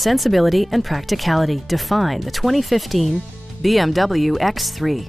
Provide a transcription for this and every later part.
sensibility and practicality define the 2015 BMW X3.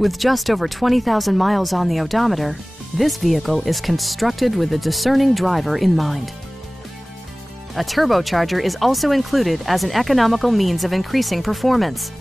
With just over 20,000 miles on the odometer, this vehicle is constructed with a discerning driver in mind. A turbocharger is also included as an economical means of increasing performance.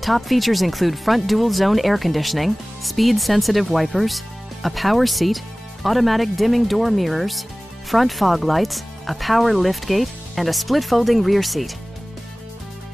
Top features include front dual zone air conditioning, speed sensitive wipers, a power seat, automatic dimming door mirrors, front fog lights, a power liftgate, and a split folding rear seat.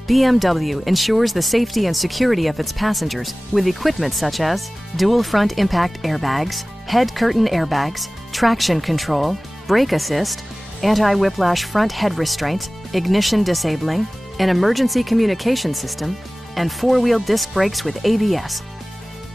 BMW ensures the safety and security of its passengers with equipment such as dual front impact airbags, head curtain airbags, traction control, brake assist, anti-whiplash front head restraints, ignition disabling, an emergency communication system, and four-wheel disc brakes with ABS.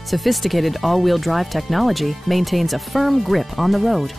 Sophisticated all-wheel drive technology maintains a firm grip on the road.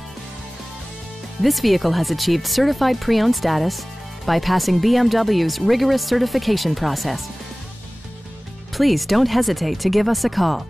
This vehicle has achieved certified pre-owned status by passing BMW's rigorous certification process. Please don't hesitate to give us a call